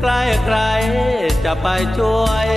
ใกล้ใครจะไปช่วย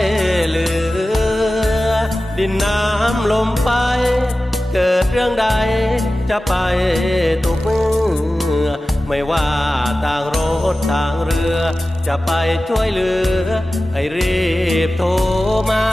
เหลือ ดินน้ำลมไป เกิดเรื่องใดจะไปทุกเมือ ไม่ว่าทางรถทางเรือ จะไปช่วยเหลือ ให้รีบโทรมา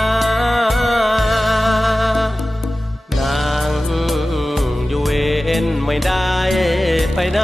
นางอยู่เวนไม่ได้ไปไหน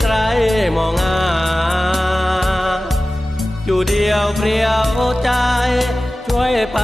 ใครมองหาอยู่เดียวเปลี่ยวใจ ช่วยไป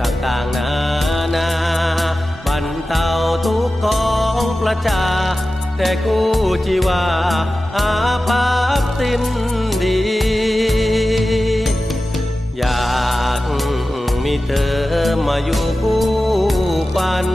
ต่างๆนานาบรรเทาทุกข์ของประชา แต่กู้ชีวาอาภัพสิ้นดี อยากมีเธอมาอยู่คู่ปัน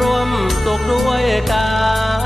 ร่วมสุขด้วยกัน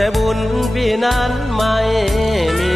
แต่บุญพี่นั้นไม่มี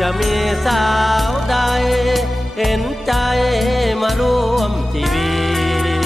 จะมีสาวใด เห็นใจมาร่วมชีวิ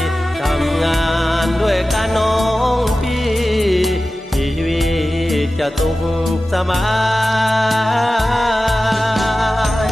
ตทำงานด้วยกันน้องพี่ชีวิตจะสุขสบาย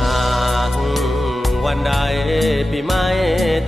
หากวันใดพี่ไม่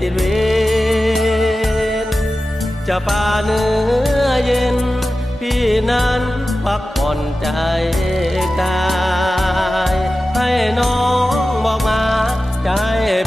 ติดวร จะป่าเนื้อเย็น พี่นั้นพักผ่อนใจกายให้น้องบอกมาใจ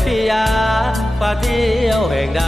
พี่ยาปาเที่ยวแห่งใด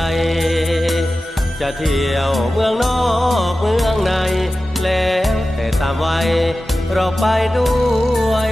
จะเที่ยวเมืองนอกเมืองใน แล้วแต่ตามวัยเราไปด้วย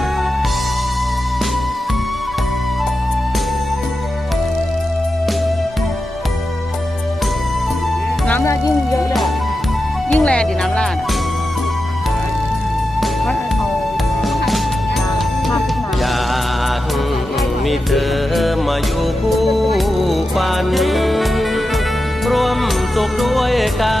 ด้วยกั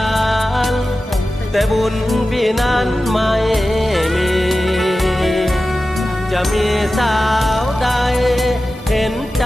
น แต่บุญพี่นั้นไม่มี จะมีสาวใดเห็นใจ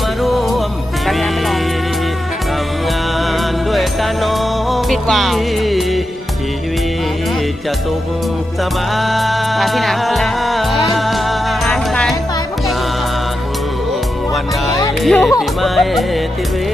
มาร่วมชีวิตทำงานด้วยกันน้องปิดวาล์วชีวิตจะสุขสบายมาพี่น้ำคนแรกไปไปหากวันใดที่ไม่ติด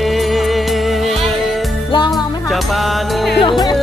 จะพาเนื้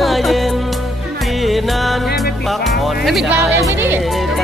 อเย็นที่นั้นพักผ่อนไม่ปิดวาล์วเองไม่ดิใจ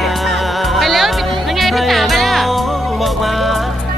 ไปแล้วปิดยังไงพี่จ๋าไปแล้วให้น้องบอกมา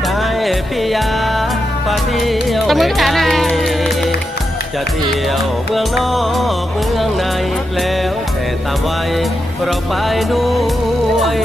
ได้พี่ยาพาเที่ยวตบมือพี่จ๋าหน่อยจะเที่ยวเมืองนอกเมืองในแล้วแต่ตามวัยเราไปด้วย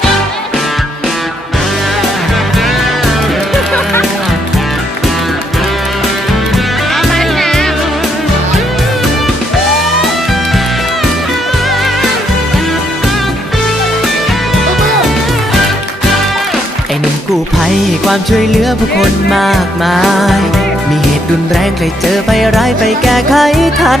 กู้ภัยความช่วยเหลือผู้คนมากมาย มีเหตุรุนแรงใครเจอไปร้ายไปแก้ไขทัน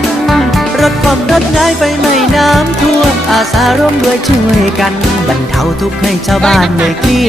รถความรถง่ายไฟไม้น้ำท่วม อาสาร่วมด้วยช่วยกันบรรเทาทุกข์ให้ชาวบ้านได้คลี่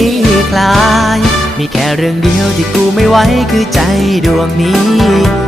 คลาย มีแค่เรื่องเดียวที่กูไม่ไหวคือใจดวงนี้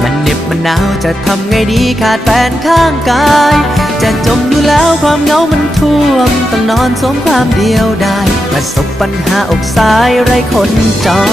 มันเหน็บมันหนาวจะทำไงดีขาดแฟนข้างกาย จะจมอยู่แล้วความเหงามันท่วม ต้องนอนสมความเดียวได้ ประสบปัญหาอกสายไรคนจอ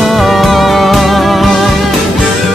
ง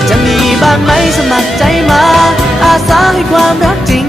จะมีบ้างไหมสมัครใจมา อาสาให้ความรักจริง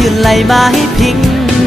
ยืนไหลมาให้พิง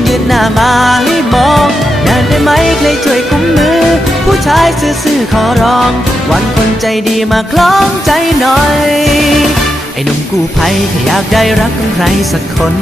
ยืนหน้ามาให้มองนานได้ไหมใครช่วยกุมมือ ผู้ชายซื่อๆขอร้อง วันคนใจดีมาคล้องใจหน่อย ไอ้หนุ่มกู้ภัยแค่อยากได้รักของใครสักคน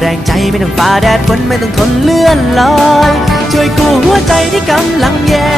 แรงใจไม่ต้องฝ่าแดดฝนไม่ต้องทนเลื่อนลอย ช่วยกู้หัวใจที่กำลังแย่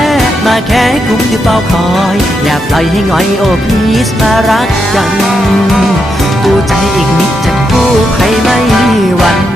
มาแค่ให้กุมที่เฝ้าคอย อย่าปล่อยให้หงอยโอ้พีสมารักกัน กูใจอีกนิดจะกู้ใครไม่หวั่น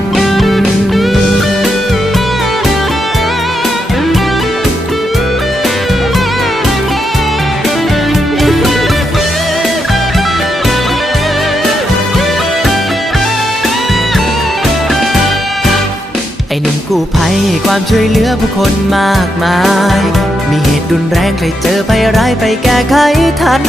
ภัยให้ความช่วยเหลือผู้คนมากมาย มีเหตุรุนแรงใครเจอภัยร้ายไปแก้ไขทัน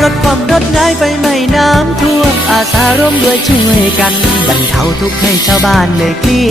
รถความรถง่ายไฟไหม้น้ำท่วมอาสาร่วมด้วยช่วยกันบรรเทาทุกข์ให้ชาวบ้านเลยคลี่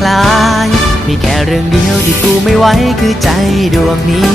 คลาย มีแค่เรื่องเดียวที่กูไม่ไหวคือใจดวงนี้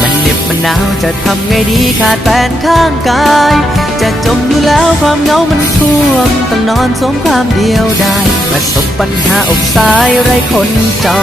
มันเด็บ มันหนาวจะทำไงดีขาดแฟนข้างกาย จะจมอยู่แล้วความเหงามันท่วมต้องนอนสมความเดียวได้ประสบปัญหาอกสายไรคนจอ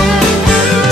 ง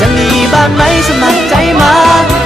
จะมีบ้างไหมสมัครใจมา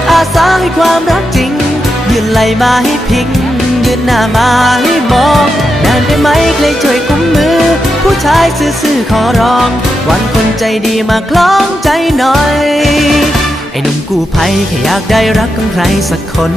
อาสาให้ความรักจริง ยืนไหลมาให้พิง ยืนหน้ามาให้มองนานได้ไหมใครช่วยกุมมือ ผู้ชายซื่อๆขอร้อง วันคนใจดีมาคล้องใจหน่อย กู้ภัยแค่อยากได้รักของใครสักคน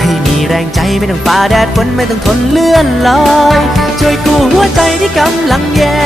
ให้มีแรงใจไม่ต้องฝ่าแดดฝนไม่ต้องทนเลื่อนลอย ช่วยกู้หัวใจที่กำลังแย่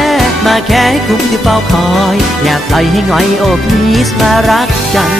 มาแค่ให้คุ้มที่เฝ้าคอย อย่าปล่อยให้ง่อยโอบพีสมารักกัน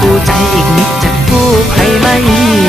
กู้ใจอีกนิดจะกู้ภัยไม่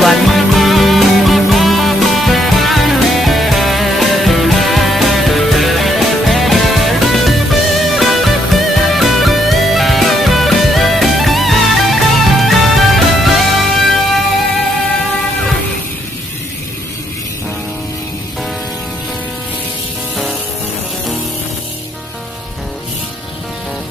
หวัน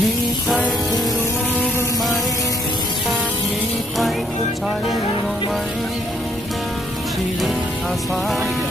มีใครที่รู้บ้างไหม มีใครเข้าใจเราไหม ชีวิตอาสา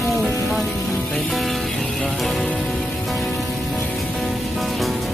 ผู้ภัยเป็นอย่างไร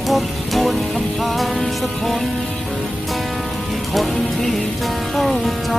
ทบทวนคำถามสักคนกี่คนที่จะเข้าใจ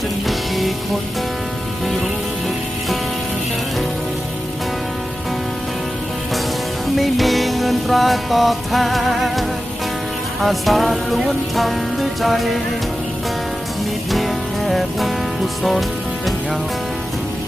จะมีกี่คน ตราตอบแทน อาสาล้วนทำด้วยใจ มีเพียงแค่บุญกุศลเป็นเงา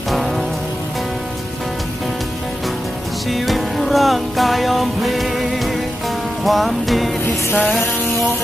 ตาชีวิตร่างกายยอมพลีความดีที่แสนงด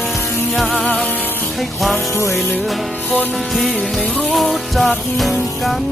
งามให้ความช่วยเหลือคนที่ไม่รู้จักกัน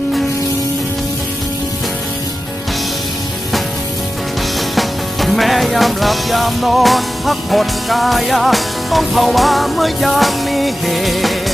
แม้ยามหลับยามนอน พักผ่อนกายา ต้องภาวะเมื่อยามมีเห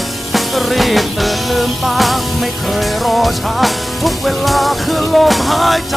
ตุ รีบตื่นลืมตาไม่เคยรอช้า ทุกเวลาคือลมหายใจ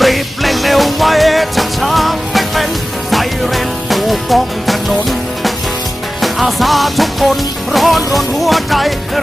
รีบเร่งเร็วไว้ช้าช้าๆไม่เป็นไฟเรนปูกล้องถนน อาสาทุกคนร้อนรนหัวใจ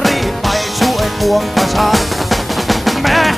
รีบไปช่วยปวงประชา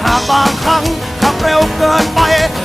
หากบางครั้งขับเร็วเกินไป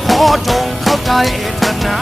ขอจงเข้าใจเอะนะ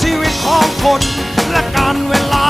ชีวิตของคนและการเวลา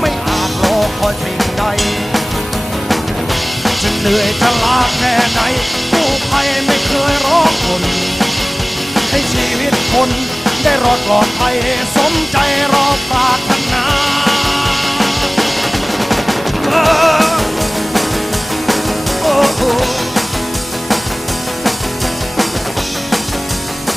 ไม่อาจรอคอยสิ่งใดจะเหนื่อยจะลาแค่ไหนกู้ภัยไม่เคยร้องคน ให้ชีวิตคนได้รอดปลอดภัยสมใจรอปรารถนา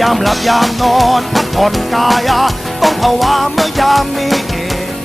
ยามหลับยามนอนพักผ่อนกายาต้องภาวะเมื่อยามมีเหตุ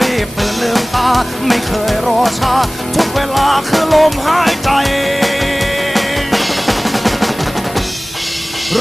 รีบตื่นลืมตา ไม่เคยรอช้า ทุกเวลาคือลมหายใจ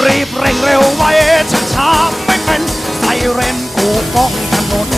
รีบเร่งเร็วไว้ช้าช้าๆไม่เป็นไซเรนกูป้องถนน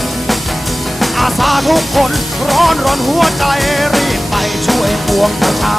อาสาทุกคนร้อนรนหัวใจรีบไปช่วยปวงประชา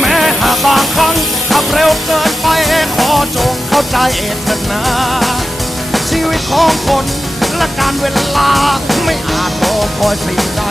แม้หากบางครั้ง ขับเร็วเกินไปขอจงเข้าใจเถิดนะ ชีวิตของคนและการเวลาไม่อาจรอคอยสิ่งใด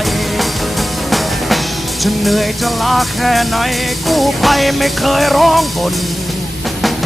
จะเหนื่อยจะลาแค่ไหน กู้ภัยไม่เคยร้องบน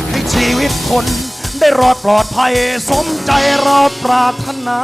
ให้ชีวิตคนได้รอดปลอดภัย สมใจเราปรารถนา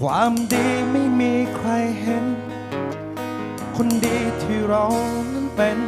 ความดีไม่มีใครเห็น คนดีที่เรานั้นเป็น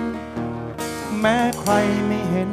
แม้ใครไม่เห็น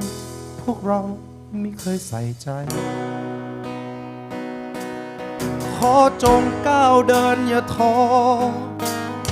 พวกเราไม่เคยใส่ใจ ขอจงก้าวเดินอย่าท้อ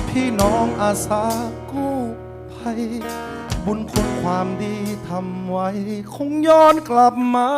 พี่น้องอาสากู้ภัย บุญคุณความดีทำไว้ คงย้อนกลับมา